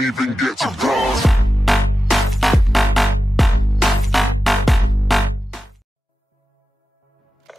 didn't even get to pause.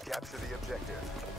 Capture the objective.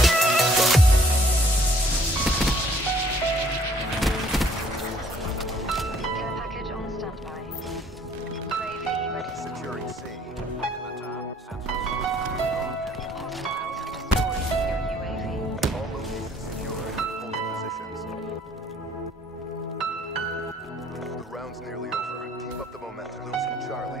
Mission's nearly over. Keep up the momentum. Losing Charlie.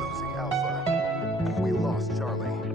Losing Alpha. We lost Charlie.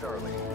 Charlie.